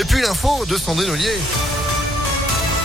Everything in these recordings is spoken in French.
Et puis l'info de Sandrine Ollier.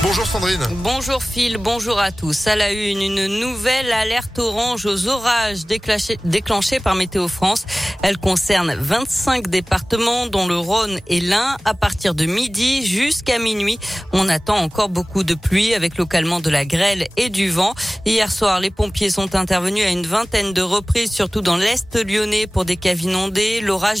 Bonjour Sandrine. Bonjour Phil, bonjour à tous. À la une, une nouvelle alerte orange aux orages déclenchée par Météo France. Elle concerne 25 départements dont le Rhône et l'Ain. À partir de midi jusqu'à minuit, on attend encore beaucoup de pluie avec localement de la grêle et du vent. Hier soir, les pompiers sont intervenus à une vingtaine de reprises, surtout dans l'Est lyonnais pour des caves inondées. L'orage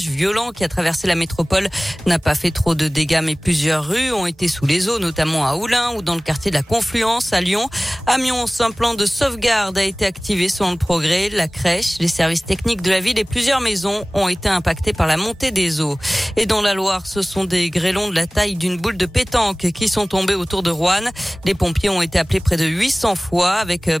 violent qui a traversé la métropole n'a pas fait trop de dégâts, mais plusieurs rues ont été sous les eaux, notamment à Oulin ou dans le quartier de la Confluence à Lyon. Amiens, un plan de sauvegarde a été activé selon le progrès. La crèche, les services techniques de la ville et plusieurs maisons ont été impactés par la montée des eaux. Et dans la Loire, ce sont des grêlons de la taille d'une boule de pétanque qui sont tombés autour de Rouen. Les pompiers ont été appelés près de 800 fois avec euh,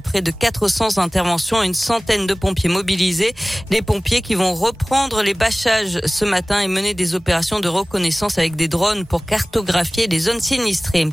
près de 400 interventions et une centaine de pompiers mobilisés. Les pompiers qui vont reprendre les bâchages ce matin et mener des opérations de reconnaissance avec des drones pour cartographier les zones sinistrées.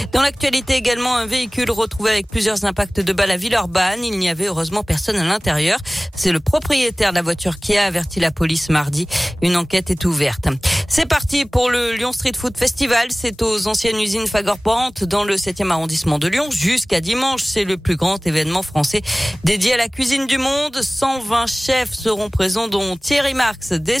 Dans l'actualité également, un véhicule retrouvé avec plusieurs impacts de balles à Villeurbanne. Il n'y avait heureusement personne à l'intérieur. C'est le propriétaire de la voiture qui a averti la police mardi. Une enquête est ouverte. C'est parti pour le Lyon Street Food Festival. C'est aux anciennes usines Fagor-Porante dans le 7e arrondissement de Lyon jusqu'à dimanche. C'est le plus grand événement français dédié à la cuisine du monde. 120 chefs seront présents dont Thierry Marx dès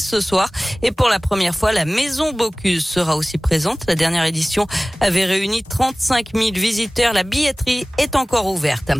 ce soir. Et pour la première fois, la maison Bocuse sera aussi présente. La dernière édition avait réuni 35 000 visiteurs. La billetterie est encore ouverte.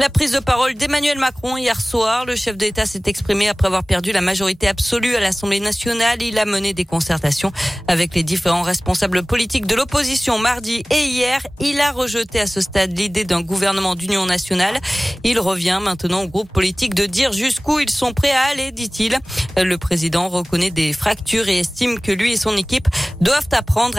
La prise de parole d'Emmanuel Macron hier soir. Le chef d'État s'est exprimé après avoir perdu la majorité absolue à l'Assemblée nationale. Il a mené des concertations avec les différents responsables politiques de l'opposition mardi et hier. Il a rejeté à ce stade l'idée d'un gouvernement d'union nationale. Il revient maintenant au groupe politique de dire jusqu'où ils sont prêts à aller, dit-il. Le président reconnaît des fractures et estime que lui et son équipe doivent apprendre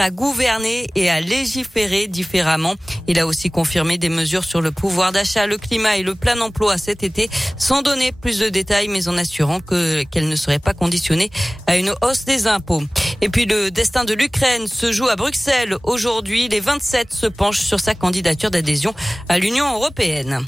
à gouverner et à légiférer différemment. Il a aussi confirmé des mesures sur le pouvoir d'achat, le climat et le plein emploi cet été, sans donner plus de détails, mais en assurant que qu'elle ne serait pas conditionnée à une hausse des impôts. Et puis le destin de l'Ukraine se joue à Bruxelles. Aujourd'hui, les 27 se penchent sur sa candidature d'adhésion à l'Union européenne.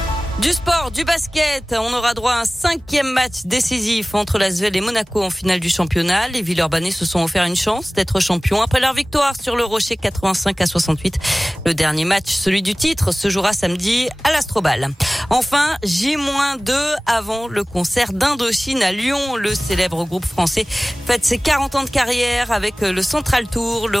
Du sport, du basket, on aura droit à un cinquième match décisif entre l'Asvel et Monaco en finale du championnat. Les Villeurbanais se sont offert une chance d'être champions après leur victoire sur le Rocher 85 à 68. Le dernier match, celui du titre, se jouera samedi à l'Astrobal. Enfin, J-2 avant le concert d'Indochine à Lyon. Le célèbre groupe français fête ses 40 ans de carrière avec le Central Tour. Le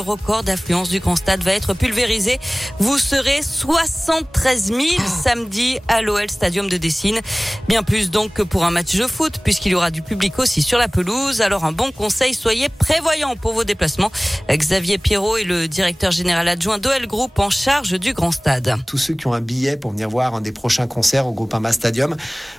record d'affluence du Grand Stade va être pulvérisé. Vous serez 73 000 samedi à l'OL Stadium de Dessine. Bien plus donc que pour un match de foot puisqu'il y aura du public aussi sur la pelouse. Alors un bon conseil, soyez prévoyants pour vos déplacements. Xavier Pierrot est le directeur général adjoint d'OL Group en charge du Grand Stade. Tous ceux qui ont un billet pour venir voir un des prochains concerts au Groupama Stadium,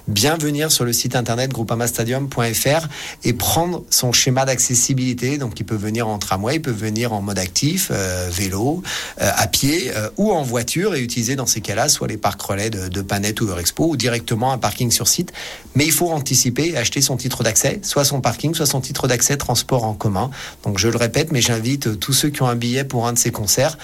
bien venir sur le site internet groupamastadium.fr et prendre son schéma d'accessibilité. Donc, il peut venir en tramway, il peut venir en mode actif, euh, vélo, euh, à pied euh, ou en voiture et utiliser dans ces cas-là soit les parcs relais de, de Panette ou Eurexpo ou directement un parking sur site. Mais il faut anticiper et acheter son titre d'accès, soit son parking, soit son titre d'accès transport en commun. Donc, je le répète, mais j'invite tous ceux qui ont un billet pour un de ces concerts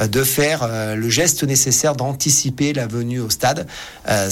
de faire le geste nécessaire d'anticiper la venue au stade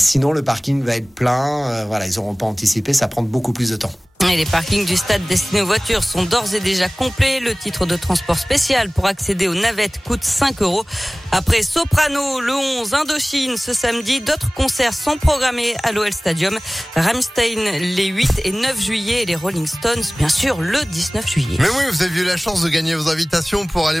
sinon, le parking va être plein. Euh, voilà, ils n'auront pas anticipé. Ça prend beaucoup plus de temps. Et les parkings du stade destinés aux voitures sont d'ores et déjà complets. Le titre de transport spécial pour accéder aux navettes coûte 5 euros. Après Soprano, le 11, Indochine ce samedi, d'autres concerts sont programmés à l'OL Stadium. Ramstein les 8 et 9 juillet et les Rolling Stones, bien sûr, le 19 juillet. Mais oui, vous avez eu la chance de gagner vos invitations pour aller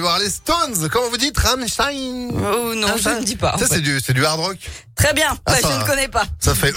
voir les Stones. Comment vous dites Ramstein Oh non, je ne dis pas. Ça, c'est du, du hard rock. Très bien, ah, je ne connais pas. Ça fait...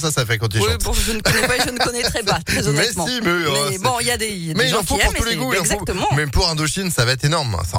comme ça, ça fait quand tu oui, Bon, je ne connais pas, je ne connaîtrais pas, très honnêtement. Mais si, mais, oh, mais bon, il y a des, y a mais des gens faut qui pour tous les goûts. Exactement. Faut, même pour Indochine, ça va être énorme. Enfin,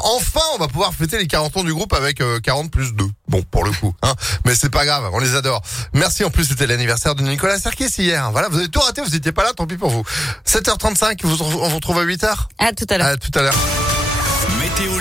on va pouvoir fêter les 40 ans du groupe avec 40 euh, plus 2. Bon, pour le coup, hein. Mais c'est pas grave, on les adore. Merci. En plus, c'était l'anniversaire de Nicolas Sarkis hier. Voilà, vous avez tout raté, vous n'étiez pas là, tant pis pour vous. 7h35, vous, on vous retrouve à 8h. À tout à l'heure. À tout à l'heure. Météo